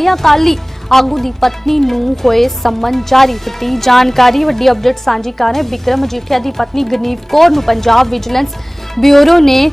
ਦੀ ਅਕਾਲੀ ਆਗੂ ਦੀ ਪਤਨੀ ਨੂੰ ਹੋਏ ਸੰਮਨ ਜਾਰੀ ਕੀਤੀ। ਜਾਣਕਾਰੀ ਵੱਡੀ ਅਪਡੇਟ ਸਾਂਝੀ ਕਰ ਰਹੇ ਵਿਕਰਮ ਮਜੀਠੀਆ ਦੀ ਪਤਨੀ ਗਨੀਵ ਕੌਰ ਨੂੰ ਪੰਜਾਬ ਵਿਜੀਲੈਂਸ ਬਿਊਰੋ ਨੇ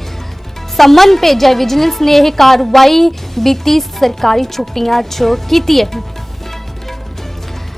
ਸੰਮਨ ਭੇਜਿਆ। ਵਿਜੀਲੈਂਸ ਨੇ ਇਹ ਕਾਰਵਾਈ ਬੀਤੀ ਸਰਕਾਰੀ ਛੁੱਟੀਆਂ 'ਚ ਕੀਤੀ ਹੈ।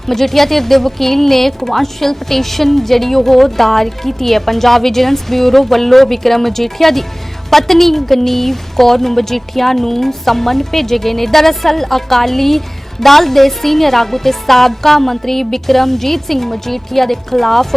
ਮਜੀਠੀਆ ਧਿਰ ਦੇ ਵਕੀਲ ਨੇ ਕਮਰਸ਼ੀਅਲ ਪਟੀਸ਼ਨ ਜਿਹੜੀ ਉਹ ਦਾਇਰ ਕੀਤੀ ਹੈ। ਪੰਜਾਬ ਵਿਜੀਲੈਂਸ ਬਿਊਰੋ ਵੱਲੋਂ ਵਿਕਰਮ ਮਜੀਠੀਆ ਦੀ ਪਤਨੀ ਗਨੀਵ ਕੌਰ ਨੂੰ ਮਜੀਠੀਆ ਨੂੰ ਸੰਮਨ ਭੇਜੇ ਗਏ ਨੇ ਦਰਅਸਲ, ਅਕਾਲੀ ਦਲ ਦੇ ਸੀਨੀਅਰ ਆਗੂ ਤੇ ਸਾਬਕਾ ਮੰਤਰੀ ਬਿਕਰਮਜੀਤ ਸਿੰਘ ਮਜੀਠੀਆ ਦੇ ਖਿਲਾਫ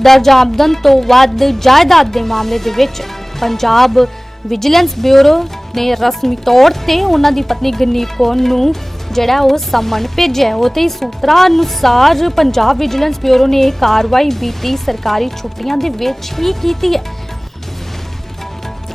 ਦਰਜ ਆਮਦਨ ਤੋਂ ਵੱਧ ਜਾਇਦਾਦ ਦੇ ਮਾਮਲੇ ਦੇ ਵਿੱਚ ਪੰਜਾਬ ਵਿਜੀਲੈਂਸ ਬਿਊਰੋ ਨੇ ਰਸਮੀ ਤੌਰ ਤੇ ਉਹਨਾਂ ਦੀ ਪਤਨੀ ਗਨੀਵ ਕੌਰ ਨੂੰ ਜਿਹੜਾ ਉਹ ਸੰਮਨ ਭੇਜਿਆ ਹੈ। ਉਹ ਤੇ ਸੂਤਰਾਂ ਅਨੁਸਾਰ ਪੰਜਾਬ ਵਿਜੀਲੈਂਸ ਬਿਊਰੋ ਨੇ ਇਹ ਕਾਰਵਾਈ ਬੀਤੀ ਸਰਕਾਰੀ ਛੁੱਟੀਆਂ ਦੇ ਵਿੱਚ ਹੀ ਕੀਤੀ ਹੈ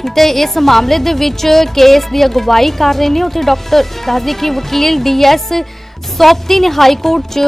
ਤੇ ਇਸ ਮਾਮਲੇ ਦੇ ਵਿੱਚ ਕੇਸ ਦੀ ਅਗਵਾਈ ਕਰ ਰਹੇ ਨੇ। ਉਥੇ ਡਾਕਟਰ ਦੱਸਦੇ ਕਿ ਵਕੀਲ ਡੀਐਸ ਸੋਪਤੀ ਨੇ ਹਾਈ ਕੋਰਟ 'ਚ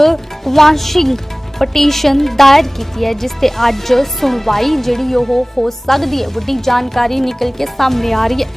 ਵਾਂਸ਼ਿੰਗ ਪਟੀਸ਼ਨ ਦਾਇਰ ਕੀਤੀ ਹੈ, ਜਿਸ ਤੇ ਅੱਜ ਸੁਣਵਾਈ ਜਿਹੜੀ ਉਹ ਹੋ ਸਕਦੀ ਹੈ। ਵੱਡੀ ਜਾਣਕਾਰੀ ਨਿਕਲ ਕੇ ਸਾਹਮਣੇ ਆ ਰਹੀ ਹੈ।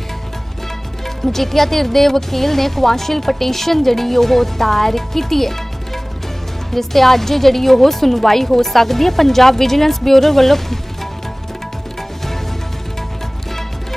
ਮਜੀਠੀਆ ਧਿਰ ਦੇ ਵਕੀਲ ਨੇ ਕੁਆਂਸ਼ਿਲ ਪਟੀਸ਼ਨ ਜਿਹੜੀ ਉਹ ਦਾਇਰ ਕੀਤੀ ਹੈ, ਜਿਸ ਤੇ ਅੱਜ ਜਿਹੜੀ ਉਹ ਸੁਣਵਾਈ ਹੋ ਸਕਦੀ ਹੈ। ਪੰਜਾਬ ਵਿਜੀਲੈਂਸ ਬਿਊਰੋ ਵੱਲੋਂ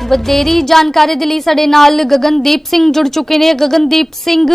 ਵਧੇਰੀ ਜਾਣਕਾਰੀ ਦੇ ਲਈ ਸਾਡੇ ਨਾਲ ਗਗਨਦੀਪ ਸਿੰਘ ਜੁੜ ਚੁੱਕੇ ਨੇ। ਗਗਨਦੀਪ ਸਿੰਘ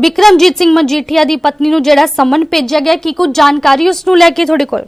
ਬਿਕਰਮਜੀਤ ਸਿੰਘ ਮਜੀਠੀਆ ਦੀ ਪਤਨੀ ਨੂੰ ਜਿਹੜਾ ਸਮਨ ਭੇਜਿਆ ਗਿਆ, ਕੀ ਕੁਝ ਜਾਣਕਾਰੀ ਉਸ ਨੂੰ ਲੈ ਕੇ ਤੁਹਾਡੇ ਕੋਲ?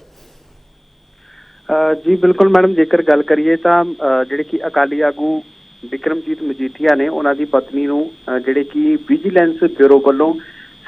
ਜੀ ਬਿਲਕੁਲ ਮੈਡਮ, ਜੇਕਰ ਗੱਲ ਕਰੀਏ ਤਾਂ ਜਿਹੜੇ ਕਿ ਅਕਾਲੀ ਆਗੂ ਵਿਕਰਮਜੀਤ ਮਜੀਠੀਆ ਨੇ, ਉਹਨਾਂ ਦੀ ਪਤਨੀ ਨੂੰ ਜਿਹੜੇ ਕਿ ਵਿਜੀਲੈਂਸ ਬਿਊਰੋ ਵੱਲੋਂ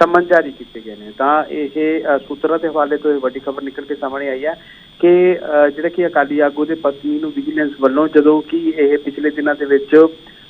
ਸਮਨ ਜਾਰੀ ਕੀਤੇ ਗਏ ਨੇ। ਤਾਂ ਇਹ ਸੂਤਰਾਂ ਦੇ ਹਵਾਲੇ ਤੋਂ ਇਹ ਵੱਡੀ ਖਬਰ ਨਿਕਲ ਕੇ ਸਾਹਮਣੇ ਆਈ ਹੈ। ਕਿ ਅ, ਜਿਹੜਾ ਕਿ ਅਕਾਲੀ ਆਗੂ ਦੇ ਪਤਨੀ ਨੂੰ ਵਿਜੀਲੈਂਸ ਵੱਲੋਂ ਜਦੋਂ ਕਿ ਇਹ ਪਿਛਲੇ ਦਿਨਾਂ ਦੇ ਵਿੱਚ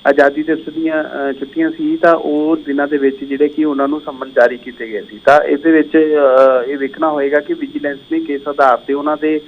ਆਜ਼ਾਦੀ ਦਿਵਸ ਦੀਆਂ ਛੁੱਟੀਆਂ ਸੀ ਤਾਂ ਉਹ ਦਿਨਾਂ ਦੇ ਵਿੱਚ ਜਿਹੜੇ ਕਿ ਉਹਨਾਂ ਨੂੰ ਸੰਮਨ ਜਾਰੀ ਕੀਤੇ ਗਏ ਸੀ। ਤਾਂ ਇਹਦੇ ਵਿੱਚ ਅ, ਇਹ ਵੇਖਣਾ ਹੋਏਗਾ ਕਿ ਵਿਜੀਲੈਂਸ ਨੇ ਕਿਸ ਆਧਾਰ ਤੇ ਉਹਨਾਂ ਦੇ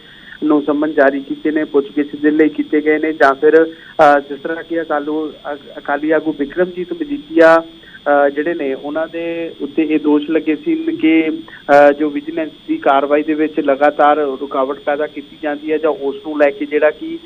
ਨੂੰ ਸੰਮਨ ਜਾਰੀ ਕੀਤੇ ਨੇ ਪੁੱਛਗਿੱਛ ਦੇ ਲਈ ਕੀਤੇ ਗਏ ਨੇ ਜਾਂ ਫਿਰ ਅ, ਜਿਸ ਤਰ੍ਹਾਂ ਕਿ ਅਕਾਲੂ ਅਕਾਲੀ ਆਗੂ ਵਿਕਰਮਜੀਤ ਮਜੀਠੀਆ ਜਿਹੜੇ ਨੇ ਉਹਨਾਂ ਦੇ ਉੱਤੇ ਇਹ ਦੋਸ਼ ਲੱਗੇ ਸੀ ਕਿ ਜੋ ਵਿਜੀਲੈਂਸ ਦੀ ਕਾਰਵਾਈ ਦੇ ਵਿੱਚ ਲਗਾਤਾਰ ਰੁਕਾਵਟ ਪੈਦਾ ਕੀਤੀ ਜਾਂਦੀ ਹੈ ਜਾਂ ਉਸ ਨੂੰ ਲੈ ਕੇ ਜਿਹੜਾ ਕਿ।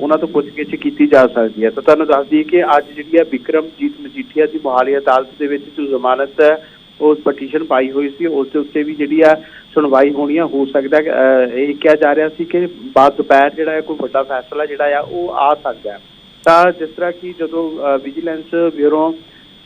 ਉਹਨਾਂ ਤੋਂ ਪੁੱਛਗਿੱਛ ਕੀਤੀ ਜਾ ਸਕਦੀ ਹੈ। ਤਾਂ ਤੁਹਾਨੂੰ ਦੱਸ ਦਈਏ ਕਿ ਅੱਜ ਜਿਹੜੀ ਹੈ ਵਿਕਰਮਜੀਤ ਮਜੀਠੀਆ ਦੀ ਮੋਹਾਲੀ ਅਦਾਲਤ ਦੇ ਵਿੱਚ ਜੋ ਜ਼ਮਾਨਤ ਹੈ ਉਸ ਪਟੀਸ਼ਨ ਪਾਈ ਹੋਈ ਸੀ। ਉਸ ਦੇ ਉੱਤੇ ਵੀ ਜਿਹੜੀ ਆ ਸੁਣਵਾਈ ਹੋਣੀ ਆ ਹੋ ਸਕਦਾ ਇਹ ਕਿਹਾ ਜਾ ਰਿਹਾ ਸੀ ਕਿ ਬਾਅਦ ਦੁਪਹਿਰ ਜਿਹੜਾ ਹੈ ਕੋਈ ਵੱਡਾ ਫੈਸਲਾ ਜਿਹੜਾ ਆ ਉਹ ਆ ਸਕਦਾ ਹੈ। ਤਾਂ ਜਿਸ ਤਰ੍ਹਾਂ ਕਿ ਜਦੋਂ ਅ, ਵਿਜੀਲੈਂਸ ਬਿਊਰੋ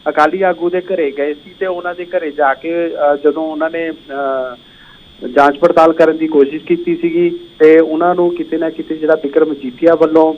ਅਕਾਲੀ ਆਗੂ ਦੇ ਘਰੇ ਗਏ ਸੀ ਤੇ ਉਹਨਾਂ ਦੇ ਘਰੇ ਜਾ ਕੇ ਜਦੋਂ ਉਹਨਾਂ ਨੇ ਅ, ਜਾਂਚ ਪੜਤਾਲ ਕਰਨ ਦੀ ਕੋਸ਼ਿਸ਼ ਕੀਤੀ ਸੀਗੀ ਤੇ ਉਹਨਾਂ ਨੂੰ ਕਿਤੇ ਨਾ ਕਿਤੇ ਜਿਹੜਾ ਵਿਕਰਮ ਮਜੀਠੀਆ ਵੱਲੋਂ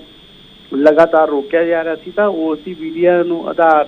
ਲਗਾਤਾਰ ਰੋਕਿਆ ਜਾ ਰਿਹਾ ਸੀ ਤਾਂ ਉਸ ਦੀ ਵੀਡੀਓ ਨੂੰ ਆਧਾਰ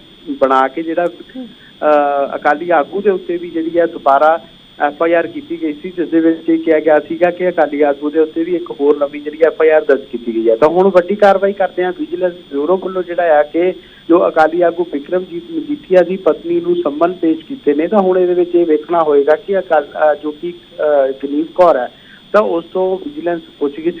ਬਣਾ ਕੇ ਜਿਹੜਾ ਅ, ਅਕਾਲੀ ਆਗੂ ਦੇ ਉੱਤੇ ਵੀ ਜਿਹੜੀ ਹੈ ਦੁਬਾਰਾ ਐਫ ਆਈ ਆਰ ਕੀਤੀ ਗਈ ਸੀ ਜਿਸ ਦੇ ਵਿੱਚ ਇਹ ਕਿਹਾ ਗਿਆ ਸੀਗਾ ਕਿ ਅਕਾਲੀ ਆਗੂ ਦੇ ਉੱਤੇ ਵੀ ਇੱਕ ਹੋਰ ਨਵੀਂ ਜਿਹੜੀ ਐਫ ਆਈ ਆਰ ਦਰਜ ਕੀਤੀ ਗਈ ਹੈ। ਤਾਂ ਹੁਣ ਵੱਡੀ ਕਾਰਵਾਈ ਕਰਦੇ ਆ ਵਿਜੀਲੈਂਸ ਬਿਊਰੋ ਵੱਲੋਂ ਜਿਹੜਾ ਆ ਕਿ ਜੋ ਅਕਾਲੀ ਆਗੂ ਵਿਕਰਮਜੀਤ ਮਜੀਠੀਆ ਦੀ ਪਤਨੀ ਨੂੰ ਸੰਮਨ ਪੇਸ਼ ਕੀਤੇ ਨੇ ਤਾਂ ਹੁਣ ਇਹਦੇ ਵਿੱਚ ਇਹ ਵੇਖਣਾ ਹੋਏਗਾ ਕਿ ਅਕਾਲ ਜੋ ਕਿ ਅ, ਗਨੀਵ ਕੌਰ ਹੈ ਤਾਂ ਉਸ ਤੋਂ ਵਿਜੀਲੈਂਸ ਪੁੱਛਗਿੱਛ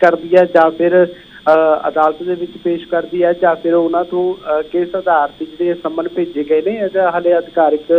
ਕਰਦੀ ਹੈ ਜਾਂ ਫਿਰ ਅ, ਅਦਾਲਤ ਦੇ ਵਿੱਚ ਪੇਸ਼ ਕਰਦੀ ਹੈ ਜਾਂ ਫਿਰ ਉਹਨਾਂ ਤੋਂ ਕੇਸ ਆਧਾਰ ਤੇ ਜਿਹੜੇ ਸੰਮਨ ਭੇਜੇ ਗਏ ਨੇ ਇਹਦਾ ਹਲੇ ਅਧਿਕਾਰਿਕ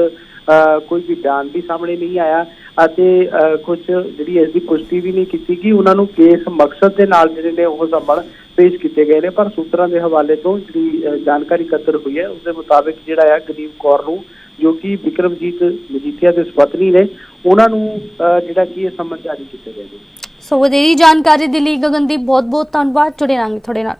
ਕੋਈ ਵੀ ਬਿਆਨ ਵੀ ਸਾਹਮਣੇ ਨਹੀਂ ਆਇਆ ਅਤੇ ਕੁਝ ਜਿਹੜੀ ਇਸ ਦੀ ਪੁਸ਼ਟੀ ਵੀ ਨਹੀਂ ਕੀਤੀ ਕਿ ਉਹਨਾਂ ਨੂੰ ਕਿਸ ਮਕਸਦ ਦੇ ਨਾਲ ਜਿਹੜੇ ਨੇ ਉਹ ਸੰਮਨ ਪੇਸ਼ ਕੀਤੇ ਗਏ ਨੇ ਪਰ ਸੂਤਰਾਂ ਦੇ ਹਵਾਲੇ ਤੋਂ ਜਿਹੜੀ ਜਾਣਕਾਰੀ ਇਕੱਤਰ ਹੋਈ ਹੈ ਉਸ ਦੇ ਮੁਤਾਬਿਕ ਜਿਹੜਾ ਆ ਗਰੀਬ ਕੌਰ ਨੂੰ ਜੋ ਕਿ ਵਿਕਰਮਜੀਤ ਮਜੀਠੀਆ ਦੇ ਸੁਪਤਨੀ ਨੇ ਉਹਨਾਂ ਨੂੰ ਅ, ਜਿਹੜਾ ਕਿ ਇਹ ਸੰਬੰਧ ਜਾਰੀ ਕੀਤੇ ਗਏ ਨੇ। ਸੋ ਵਧੇਰੀ ਜਾਣਕਾਰੀ ਦੇ ਲਈ ਗਗਨਦੀਪ ਬਹੁਤ ਬਹੁਤ ਧੰਨਵਾਦ ਜੁੜੇ ਰਹਾਂਗੇ ਤੁਹਾਡੇ ਨਾਲ।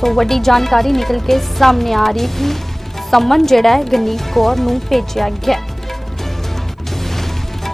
ਸੋ ਵੱਡੀ ਜਾਣਕਾਰੀ ਨਿਕਲ ਕੇ ਸਾਹਮਣੇ ਆ ਰਹੀ ਹੈ ਸੰਮਨ ਜਿਹੜਾ ਹੈ ਗਨੀਤ ਕੌਰ ਨੂੰ ਭੇਜਿਆ ਗਿਆ।